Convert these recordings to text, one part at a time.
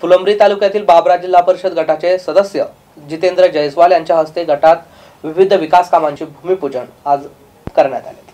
फुलंब्री तालुक्यातील बाबरा जिल्हा परिषद गटाचे सदस्य जितेंद्र जयस्वाल यांच्या हस्ते गटात विविध विकास कामांचे भूमिपूजन आज करण्यात आले.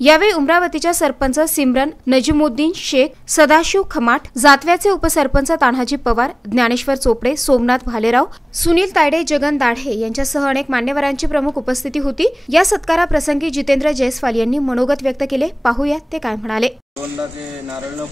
यावेळी उमरावतीच्या सरपंच सिमरन नजीमुद्दीन शेख सदाशिव खमाट जातव्याचे उपसरपंच तान्हाजी पवार ज्ञानेश्वर चोपडे सोमनाथ भालेराव सुनील तायडे जगन दाढे यांच्यासह अनेक मान्यवरांची प्रमुख उपस्थिती होती. या सत्काराप्रसंगी जितेंद्र जयस्वाल यांनी मनोगत व्यक्त केले. पाहूया ते काय म्हणाले. नारळ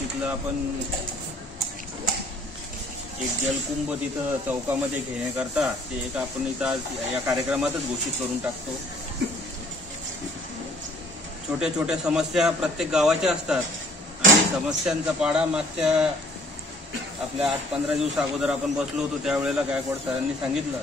तिथलं आपण एक जलकुंभ तिथं चौकामध्ये घेण्याकरता ते एक आपण इथं आज या कार्यक्रमातच घोषित करून टाकतो. छोट्या छोट्या समस्या प्रत्येक गावाच्या असतात. आणि समस्यांचा पाडा मागच्या आपल्या आठ पंधरा दिवस अगोदर आपण बसलो होतो त्यावेळेला गायकवाड सरांनी सांगितलं.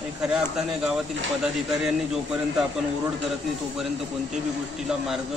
हे खऱ्या अर्थाने गावातील पदाधिकाऱ्यांनी जोपर्यंत आपण ओरड करत नाही तोपर्यंत कोणत्याही गोष्टीला मार्ग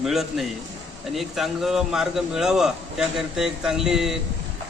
मिळत नाही. आणि एक चांगला मार्ग मिळावा त्याकरिता एक चांगली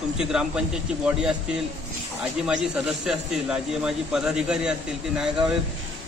तुमची ग्रामपंचायतची बॉडी असतील आजी माझी सदस्य असतील आजी माझी पदाधिकारी असतील ते नायगाव एक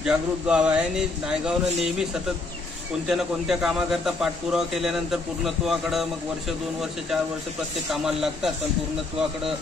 जागृत गाव आहे आणि नायगावनं नेहमी सतत कोणत्या ना कोणत्या कामाकरता पाठपुरावा केल्यानंतर पूर्णत्वाकडं मग वर्ष दोन वर्ष चार वर्ष प्रत्येक कामाला लागतात पण पूर्णत्वाकडं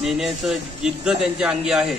नेण्याचं जिद्द त्यांच्या अंगी आहे.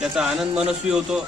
त्याचा आनंद मनस्वी होतो.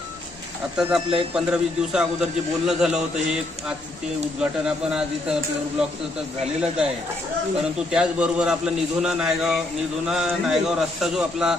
आताच आपलं एक पंधरा वीस दिवसा अगोदर जे बोलणं झालं होतं हे आज ते उद्घाटन आपण आज इथं प्युअर ब्लॉकचं तर झालेलंच आहे. परंतु त्याचबरोबर आपलं निधोना नायगाव निधोना नायगाव रस्ता जो आपला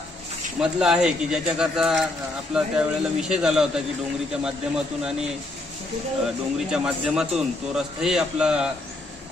मधला आहे की ज्याच्याकरता आपला त्यावेळेला विषय झाला होता की डोंगरीच्या माध्यमातून आणि डोंगरीच्या माध्यमातून तो रस्ताही आपला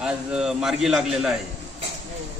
आज मार्गी लागलेला आहे.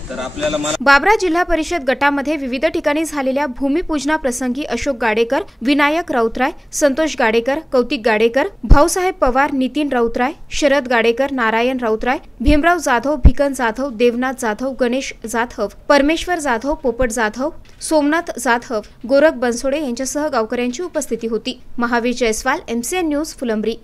तर आपल्याला बाबरा जिल्हा परिषद गटामध्ये विविध ठिकाणी झालेल्या भूमिपूजना प्रसंगी अशोक गाडेकर विनायक राऊतराय संतोष गाडेकर कौतिक गाडेकर भाऊसाहेब पवार नितीन राऊतराय शरद गाडेकर नारायण राऊतराय भीमराव जाधव भिकन जाधव देवनाथ जाधव गणेश जाधव परमेश्वर जाधव पोपट जाधव सोमनाथ जाधव गोरख बनसोडे यांच्यासह गावकऱ्यांची उपस्थिती होती. Mahavir Jaiswal MCN news Phulambri.